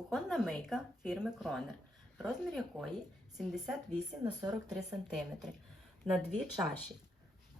Кухонна мийка фірми Кронер, розмір якої 78 на 43 см на дві чаші.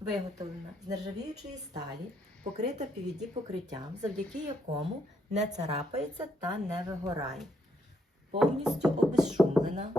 Виготовлена з нержавіючої сталі, покрита PVD покриттям, завдяки якому не царапається та не вигорає. Повністю обезшумлена.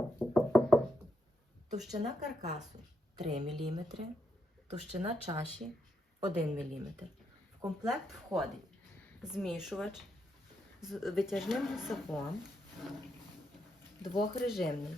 Товщина каркасу 3 мм, товщина чаші 1 мм. В комплект входить змішувач з витяжним гусаком, двохрежимний.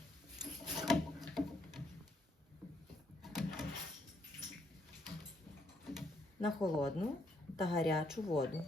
На холодну та гарячу воду.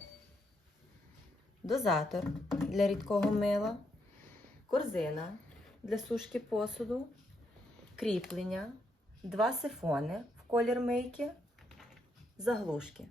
Дозатор для рідкого мила, корзина для сушки посуду, кріплення, два сифони в колір мийки, заглушки.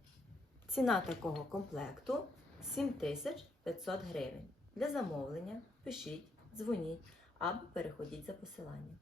Ціна такого комплекту 7500 гривень. Для замовлення пишіть, дзвоніть або переходіть за посиланням.